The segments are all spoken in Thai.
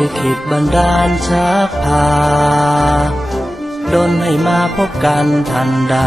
ลิขิตบันดาลชักพาดนให้มาพบกันทันใด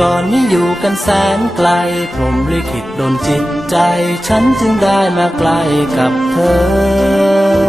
ก่อนนี้อยู่กันแสนไกลผมลิขิตดนจิตใจ ฉันจึงได้มาใกล้กับเธอ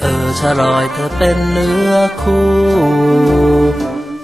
เออชะลอยเธอเป็นเนื้อคู่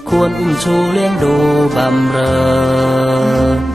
ควรอุ้มชูเลี้ยงดูบำเรอ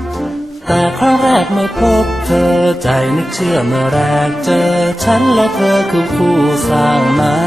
แต่ครั้งแรกไม่พบเธอใจนึกเชื่อเมื่อแรกเจอ ฉันและเธอคือคู่สร้างมา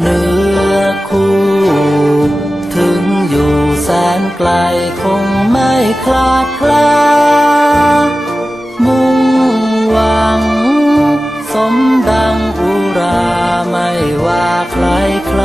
เนื้อคู่ ถึงอยู่แสนไกลคงไม่คลาดคลามุ่งหวัง สมดังอุราไม่ว่าใครใคร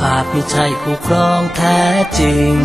หากไม่ใช่คู่ครองแท้จริง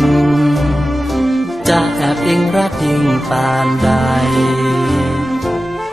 แอบอิงรักยิ่งปานใด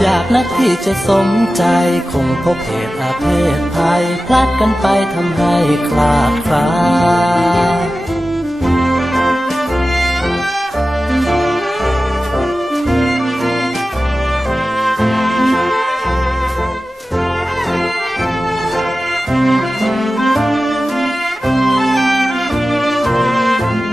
อยากนักที่จะสมใจคงพบเหตุอาเพศภัยพลาดกันไปทำให้คลาดคลา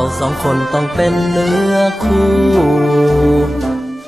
เราสองคนต้องเป็นเนื้อคู่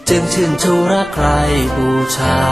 จึงชื่นชูรักใครบูชา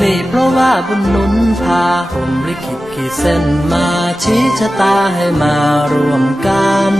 นี่เพราะว่าบุญนุนพาผมลิขิตขีดเส้นมาชี้ชะตาให้มารวมกัน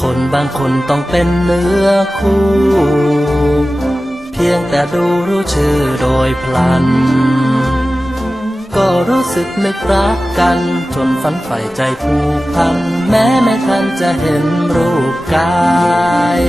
คนบางคนต้องเป็นเนื้อคู่ เพียงแต่ดูรู้ชื่อโดยพลัน ก็รู้สึกนึกรักกัน จนฝันใฝ่ใจผูกพัน แม้ไม่ทันจะเห็นรูปกาย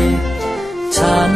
ฉัน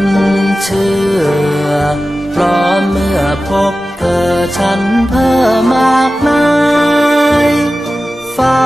เชื่อเพราะเมื่อพบเธอฉันเพิ่มมากมายเฝ้า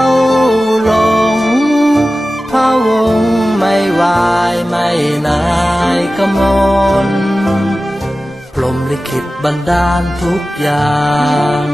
หลงพะวงไม่วายไม่นายกมล ลมลิขิตบันดาลทุกอย่าง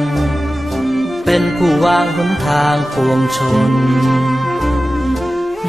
เป็นผู้วางหนทางปวงชน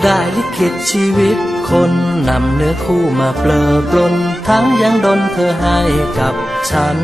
ได้ลิขิตชีวิตคนนำเนื้อคู่มาเปลือปลนทั้งยังดนเธอให้กับฉัน